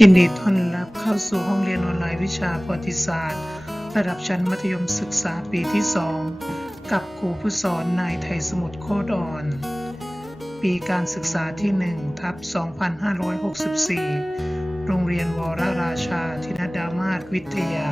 ยินดีต้อนรับเข้าสู่ห้องเรียนออนไลน์วิชาประวัติศาสตร์ ระดับชั้นมัธยมศึกษาปีที่ 2 กับครูผู้สอนนายไทยสมุทรโคดอ่อน ปีการศึกษาที่ 1 ทับ 2564 โรงเรียนวรราชาธินดามาศวิทยา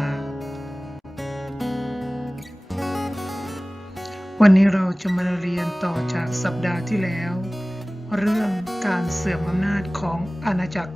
วันนี้เราจะมาเรียนต่อจากสัปดาห์ที่แล้ว เรื่องการเสื่อมอำนาจของอาณาจักร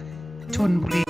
ชนบุรี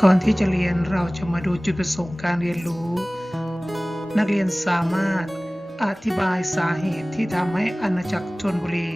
ก่อนที่จะเรียนเราจะมาดูจุดประสงค์การเรียนรู้ นักเรียนสามารถอธิบายสาเหตุที่ทำให้อาณาจักรชนบุรี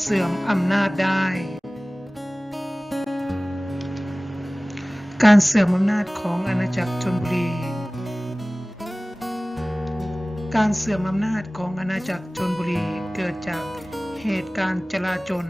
เสื่อมอำนาจได้ การเสื่อมอำนาจของอาณาจักรชนบุรีการเสื่อมอำนาจของอาณาจักรชนบุรีเกิดจากเหตุการณ์จลาจล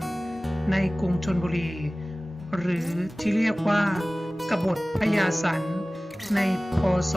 ในกรุงชนบุรี หรือที่เรียกว่ากบฏพญาสันในพศ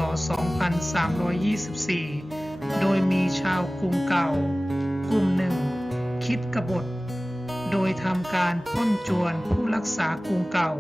2324 โดยมีชาวกรุงเก่า กลุ่มหนึ่ง คิดกบฏ โดยทำการปล้นจวนผู้รักษากรุงเก่า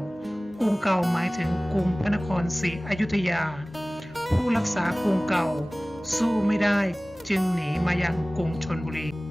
กรุงเก่าหมายถึงกรุงพระนครศรีอยุธยา ผู้รักษากรุงเก่า สู้ไม่ได้จึงหนีมายังกรุงชนบุรี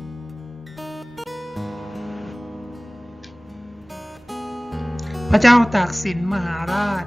พระเจ้าตากสินมหาราช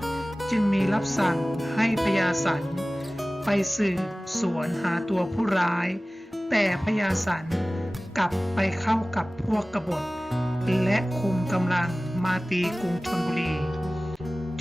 จึงมีรับสั่งให้พญาสันไปสืบสวนหาตัวผู้ร้าย แต่พญาสันกลับไปเข้ากับพวกกบฏ และคุมกำลังมาตีกรุงชนบุรี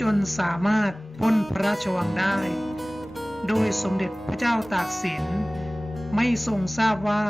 จนสามารถป้นพระราชวังได้ โดยสมเด็จพระเจ้าตากสิน ไม่ทรงทราบว่า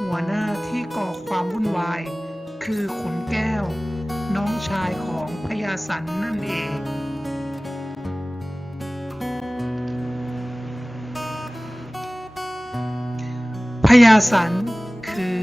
หัวหน้าที่ก่อความวุ่นวาย คือขุนแก้ว น้องชายของพญาสันนั่นเองพญาสันคือ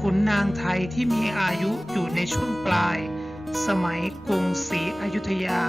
ขุนนางไทยที่มีอายุอยู่ในช่วงปลาย สมัยกรุงศรีอยุธยา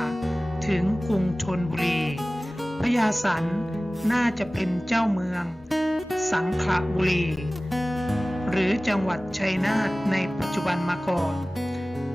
ถึงกรุงชนบุรีพญาสันน่าจะเป็นเจ้าเมือง สังขละบุรี หรือจังหวัดชัยนาทในปัจจุบันมาก่อน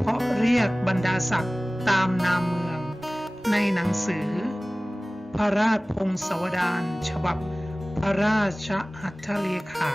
เพราะเรียกบรรดาศักดิ์ตามนามเมือง ในหนังสือ พระราชพงศาวดารฉบับพระราชหัตถเลขา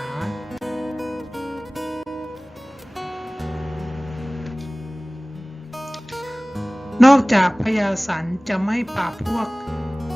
นอกจากพญาสันจะไม่ปราบพวก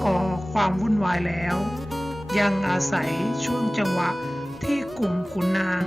ก่อความวุ่นวายแล้ว ยังอาศัยช่วงจังหวะที่กลุ่มขุนนาง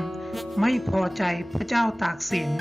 ไม่พอใจพระเจ้าตากสิน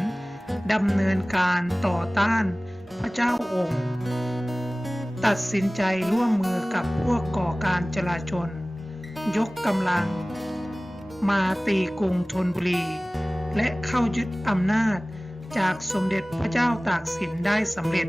ดำเนินการต่อต้านพระเจ้าองค์ ตัดสินใจร่วมมือกับพวกก่อการจลาจลยกกำลัง มาตีกรุงธนบุรี และเข้ายึดอำนาจจากสมเด็จพระเจ้าตากสินได้สำเร็จ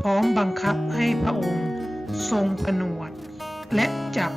พร้อมบังคับให้พระองค์ทรงผนวด และจับ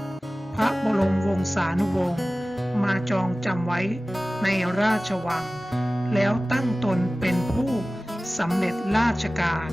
พระบรมวงศานุวงศ์มาจองจำไว้ในราชวัง แล้วตั้งตนเป็นผู้สำเร็จราชการ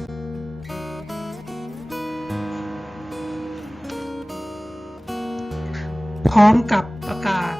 พร้อมกับประกาศ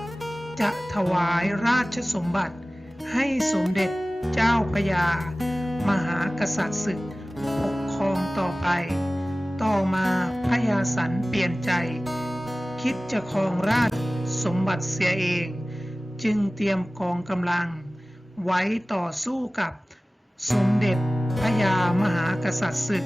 จะถวายราชสมบัติให้สมเด็จเจ้าพระยา มหากษัตริย์ศึกปกครองต่อไป ต่อมาพระยาสันเปลี่ยนใจ คิดจะครองราชสมบัติเสียเอง จึงเตรียมกองกำลัง ไว้ต่อสู้กับสมเด็จพระยามหากษัตริย์ศึก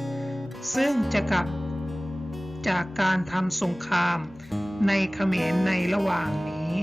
ซึ่งจะกลับจากการทำสงครามในเขมรในระหว่างนี้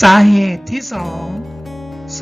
สาเหตุที่สอง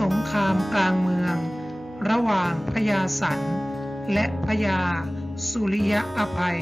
สงครามกลางเมือง ระหว่างพญาสันและพญาสุริยะอภัย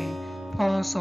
พศ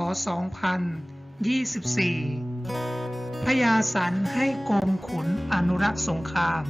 24. พญาสันให้กรมขุนอนุรักษ์สงคราม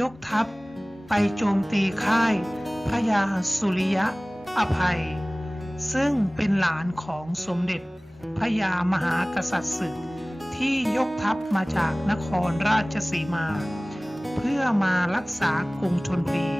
ยกทัพไปโจมตีค่ายพระยาสุริยะอภัย ซึ่งเป็นหลานของสมเด็จพระยามหากษัตริย์ศึก ที่ยกทัพมาจากนครราชสีมา เพื่อมารักษากรุงธนบุรี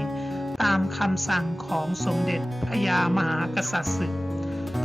ตามคำสั่งของสมเด็จพระยามหากษัตริย์ศึก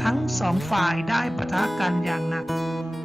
ทั้งสองฝ่ายได้ปะทะกันอย่างหนัก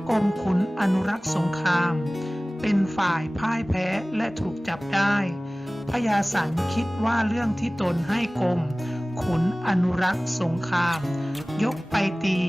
กรมขุนอนุรักษ์สงคราม เป็นฝ่ายพ่ายแพ้และถูกจับได้ พญาสันคิดว่าเรื่องที่ตนให้กรมขุนอนุรักษ์สงคราม ยกไปตี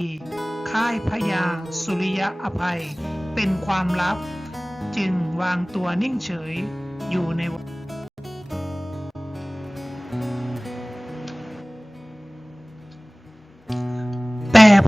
ค่ายพญาสุริยะอภัย เป็นความลับ จึงวางตัวนิ่งเฉยอยู่ใน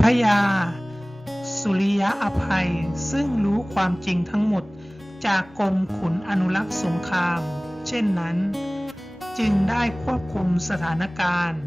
ระยา สุริยะอภัย ซึ่งรู้ความจริงทั้งหมดจากกรมขุนอนุรักษ์สงคราม เช่นนั้น จึงได้ควบคุมสถานการณ์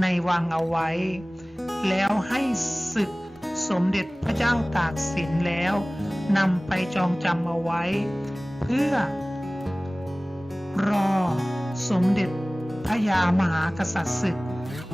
ในวังเอาไว้ แล้วให้ศึกสมเด็จพระเจ้าตากสินแล้วนำไปจองจำเอาไว้ เพื่อ รอสมเด็จพระยามหากษัตริย์ศึก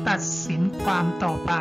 ตัดสินความต่อไป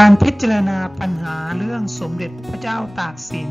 การพิจารณาปัญหาเรื่องสมเด็จพระเจ้าตากสิน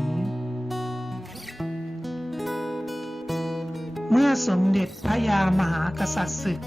เมื่อสมเด็จพระยามหากษัตริย์ศึก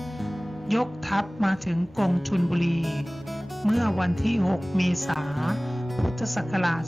ยกทัพมาถึงกรงชลบุรี เมื่อวันที่ 6 เมษายนพุทธศักราช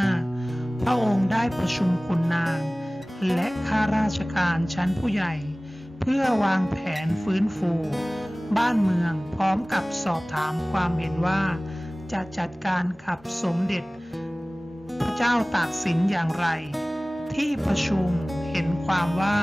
2325 พระองค์ได้ประชุมขุนนาง และข้าราชการชั้นผู้ใหญ่ เพื่อวางแผนฟื้นฟู บ้านเมือง พร้อมกับสอบถามความเห็นว่า จะจัดการขับสมเด็จ พระเจ้าตากสินอย่างไร ที่ประชุมเห็นความว่า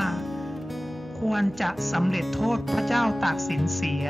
ควรจะสำเร็จโทษพระเจ้าตากสินเสีย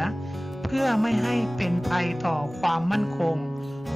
เพื่อไม่ให้เป็นภัยต่อความมั่นคง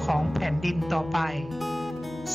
ของแผ่นดินต่อไป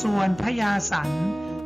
ส่วนพระยาสัน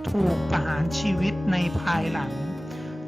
ถูกประหารชีวิตในภายหลัง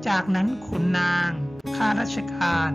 จากนั้นขุนนาง ข้าราชการ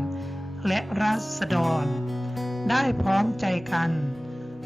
และราษฎร ได้พร้อมใจกัน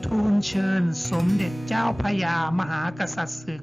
ทูลเชิญสมเด็จเจ้าพระยามหากษัตริย์ศึก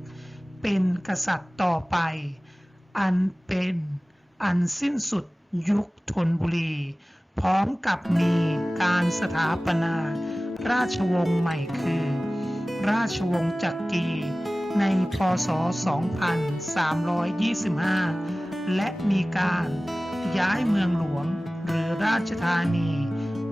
เป็นกษัตริย์ต่อไป อันเป็นอันสิ้นสุดยุคธนบุรี พร้อมกับมีการสถาปนา ราชวงศ์ใหม่คือ ราชวงศ์จักรีในพศ 2325 และมีการย้ายเมืองหลวง ชธานี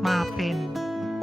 มาเป็น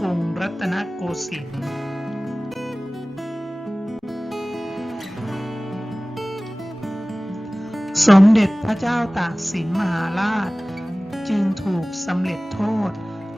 กรุงรัตนโกสินทร์สมเด็จพระเจ้าตากสินมหาราช จึงถูกสำเร็จโทษ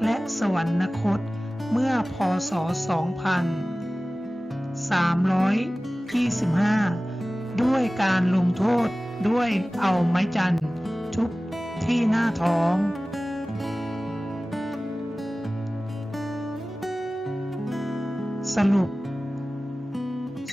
และสวรรคตเมื่อพศ 2325 ด้วยการลงโทษด้วยเอาไม้จันทร์ทุบที่หน้าท้อง สรุป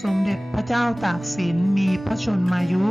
สมเด็จพระเจ้าตากสินมีพระชนมายุ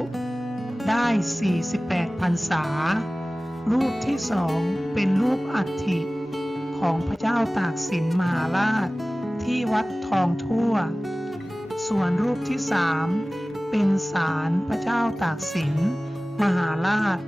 ได้ 48พรรษา รูปที่สองเป็นรูปอัฐิ ของพระเจ้าตากสินมหาราช ที่วัดทองทั่ว ส่วนรูปที่สามเป็นศาลพระเจ้าตากสินมหาราช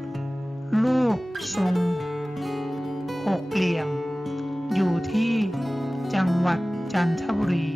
รูปทรงหกเหลี่ยม อยู่ที่จังหวัด จันทบุรี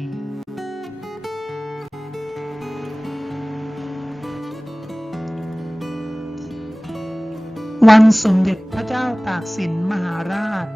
วันสมเด็จพระเจ้าตากสินมหาราช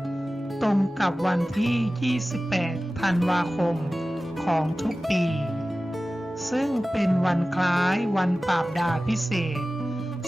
ตรงกับวันที่ 28 ธันวาคมของทุกปี ซึ่งเป็นวันคล้ายวันปราบดาพิเศษ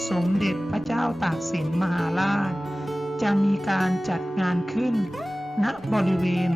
สมเด็จพระเจ้าตากสินมหาราช จะมีการจัดงานขึ้น ณบริเวณ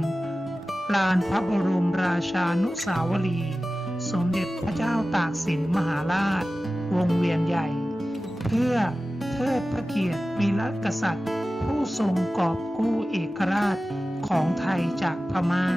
ลานพระบรมราชานุสาวรี สมเด็จพระเจ้าตากสินมหาราช วงเวียนใหญ่ เพื่อเทิดพระเกียรติวีรกษัตริย์ ผู้ทรงกอบกู้เอกราชของไทยจากพม่า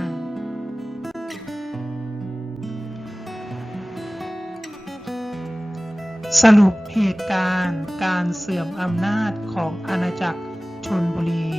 สรุปเหตุการณ์การเสื่อมอำนาจของอาณาจักรชนบุรี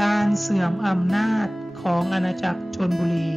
การเสื่อมอำนาจ ของอาณาจักรชนบุรี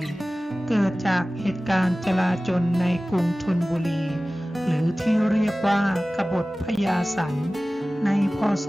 เกิดจากเหตุการณ์จลาจลในกรุงชนบุรี หรือที่เรียกว่ากบฏพญาสันในพศ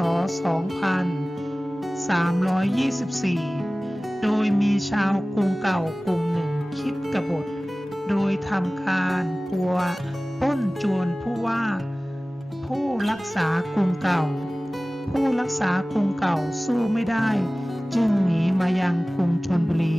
2324 โดยมีชาวกรุงเก่ากลุ่มหนึ่งคิดกบฏ โดยทำการปัวป้นโจรผู้ว่า ผู้รักษากรุงเก่า ผู้รักษากรุงเก่าสู้ไม่ได้ จึง มายังกรุงชนบุรี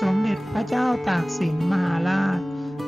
สมเด็จพระเจ้าตากสินมหาราช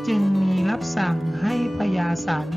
จึงมีรับสั่งให้พญาสัน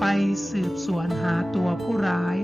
ไปสืบสวนหาตัวผู้ร้าย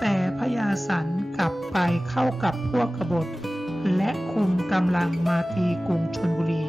แต่พญาสันกลับไปเข้ากับพวกกบฏ และคุมกำลังมาตีกรุงชนบุรี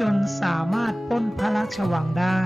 จนสามารถป้นพระราชวังได้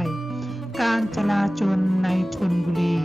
การจลาจลในชนบุรี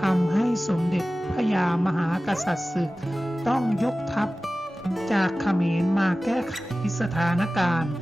ทำให้สมเด็จพระยามหากษัตริย์ศึก ต้องยกทัพ จากเขมรมาแก้ไขสถานการณ์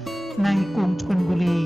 ในกรุงชนบุรี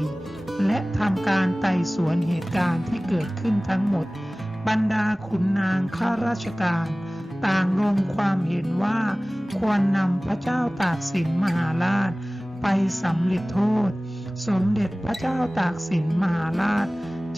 และทำการไต่สวนเหตุการณ์ที่เกิดขึ้นทั้งหมด บรรดาขุนนางข้าราชการ ต่างลงความเห็นว่า ควรนำพระเจ้าตากสินมหาราช ไปสำเร็จโทษ สมเด็จพระเจ้าตากสินมหาราช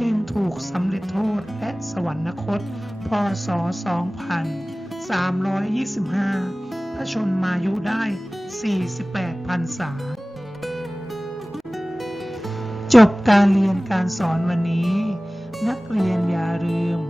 จึงถูกสำเร็จโทษและสวรรคต พศ 2325 ระชนมายุได้ 48พรรษา จบการเรียนการสอนวันนี้ นักเรียนอย่าลืม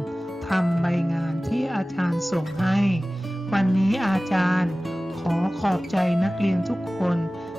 ทำใบงานที่อาจารย์ส่งให้ วันนี้อาจารย์ขอขอบใจนักเรียนทุกคน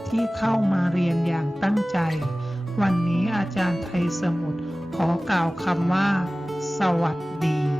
ที่เข้ามาเรียนอย่างตั้งใจ วันนี้อาจารย์ไทยสมุทรขอกล่าวคำว่า สวัสดี